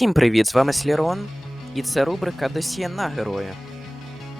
Всім привіт! З вами Слірон, і це рубрика Досьє на героя.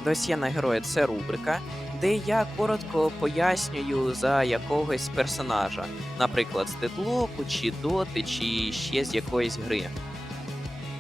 Досьє на героя це рубрика, де я коротко пояснюю за якогось персонажа, наприклад, з Дедлоку, чи Доти, чи ще з якоїсь гри.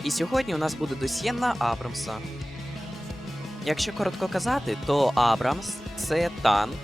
І сьогодні у нас буде досьє на Абрамса. Якщо коротко казати, то Абрамс це танк,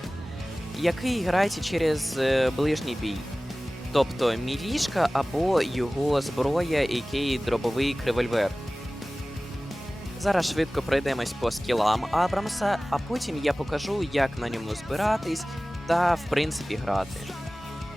який грається через е, ближній бій. Тобто мілішка або його зброя, який дробовий револьвер. Зараз швидко пройдемось по скілам Абрамса, а потім я покажу, як на ньому збиратись та в принципі грати.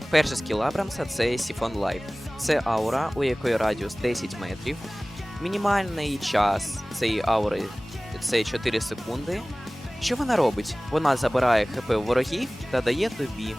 Перший скіл Абрамса це Сіфон Лайф. Це аура, у якої радіус 10 метрів. Мінімальний час цієї аури це 4 секунди. Що вона робить? Вона забирає ХП у ворогів та дає тобі.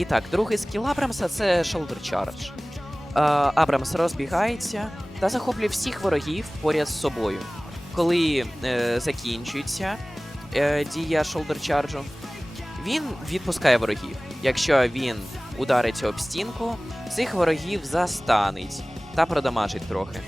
І так, другий скіл Абрамса це Shoulder Charge. Е, Абрамс розбігається та захоплює всіх ворогів поряд з собою. Коли е, закінчується е, дія Shoulder Charge, він відпускає ворогів. Якщо він удариться об стінку, цих ворогів застанить та продамажить трохи.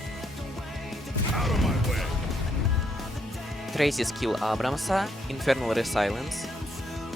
Третій скіл Абрамса Infernal Resilience.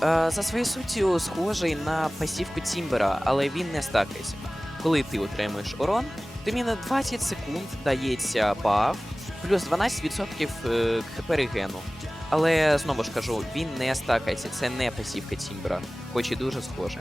Е, За своєю суттю схожий на пасівку Тімбера, але він не стакається. Коли ти отримуєш урон, тобі на 20 секунд дається баф, плюс 12% е, хп регену. Але знову ж кажу, він не стакається, це не пасівка Тімбера, хоч і дуже схоже.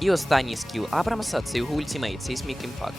І останній скіл Абрамса це його ультимейт, Seismic Impact.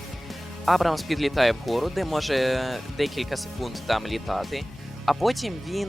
Абрамс підлітає вгору, де може декілька секунд там літати, а потім він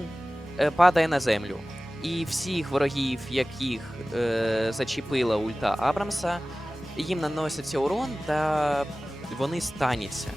е, падає на землю. І всіх ворогів, яких е, зачепила ульта Абрамса, їм наноситься урон та вони станіться.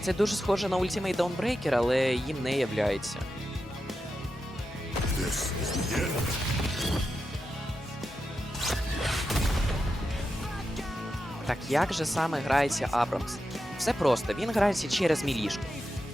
Це дуже схоже на Ultimate Dawnbreaker, але їм не являється. Так як же саме грається Абрамс? Все просто, він грається через мілішку.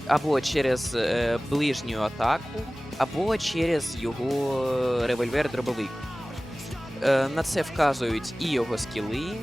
Або через е, ближню атаку, або через його револьвер-дробовик. Е, на це вказують і його скіли,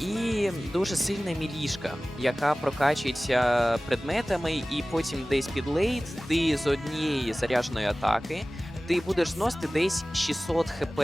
і дуже сильна мілішка, яка прокачується предметами, і потім десь під лейт ти з однієї зарядженої атаки ти будеш зносити десь 600 хп.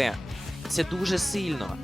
Це дуже сильно.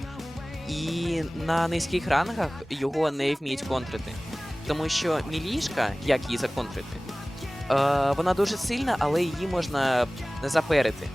І на низьких рангах його не вміють контрити. Тому що мілішка, як її законтрити, е, вона дуже сильна, але її можна заперити.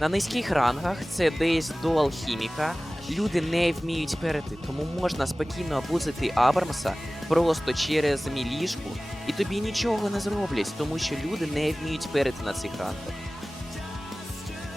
На низьких рангах це десь до алхіміка. Люди не вміють перити, тому можна спокійно абузити Абрамса просто через мілішку, і тобі нічого не зроблять, тому що люди не вміють перити на цих рангах.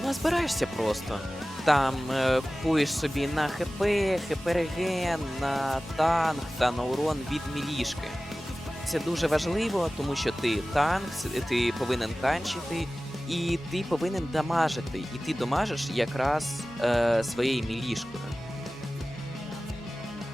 Ну, а збираєшся просто. Там е, купуєш собі на ХП, ХП реген, на танк та на урон від мілішки. Це дуже важливо, тому що ти танк, ти повинен танчити, і ти повинен дамажити. І ти дамажиш якраз е, своєю мілішкою.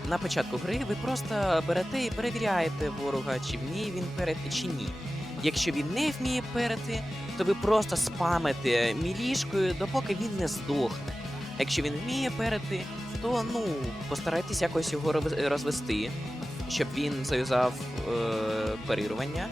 На початку гри ви просто берете і перевіряєте ворога, чи вміє він перити, чи ні. Якщо він не вміє перити, то ви просто спамите мілішкою, допоки він не здохне. Якщо він вміє перити, то ну постарайтесь якось його розвести, щоб він зав'язав е, парирування.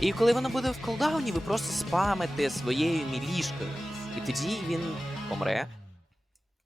І коли воно буде в колдауні, ви просто спамите своєю мілішкою. І тоді він помре.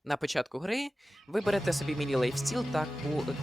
На початку гри ви берете собі мілі лайфстіл та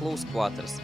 Close Quarters.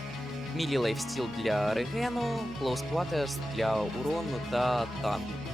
Мілі лайфстіл для регену, Close Quarters для урону та танку.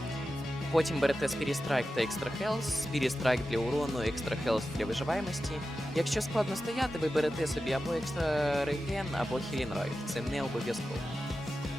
Потім берете Spirit Strike та Extra Health, Spirit Strike для урону, Extra Health для виживаємості. Якщо складно стояти, ви берете собі або Extra Regen, або Healing Ride. Це не обов'язково.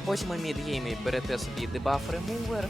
Потім у мідгеймі берете собі Debuff Remover,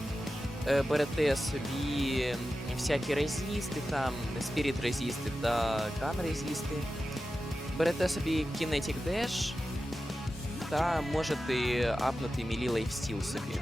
берете собі всякі резісти, там Spirit резісти та Gun резісти. Берете собі Kinetic Dash та можете апнути мілі лайфстіл собі.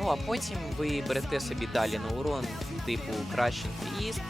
Ну а потім ви берете собі далі на урон, типу Crushing Fist,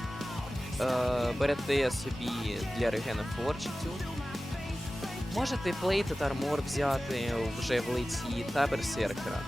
е, берете собі для регену Fortitude. Можете Plated Armor взяти вже в лейті та Берсеркера.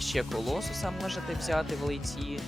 Ще Колосуса можете взяти в лейті.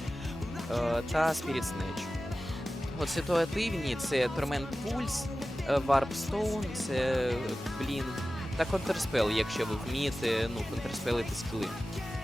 е, та Spirit Snatch. От ситуативні це е, Warp Stone, це Blink та Counterspell, якщо ви вмієте ну, контрспелити скіли.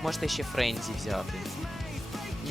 Можете ще Frenzy взяти.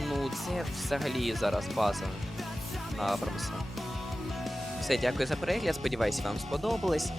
Ну, це взагалі зараз база Абрамса. Все, дякую за перегляд. Сподіваюсь, вам сподобалось.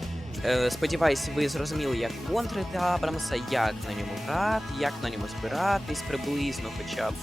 Е, сподіваюсь, ви зрозуміли, як контрити Абрамса, як на ньому грати, як на ньому збиратись приблизно хоча б.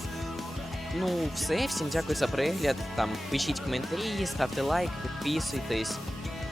Ну, все, всім дякую за перегляд. Там пишіть коментарі, ставте лайк, підписуйтесь.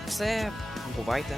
Все, бувайте.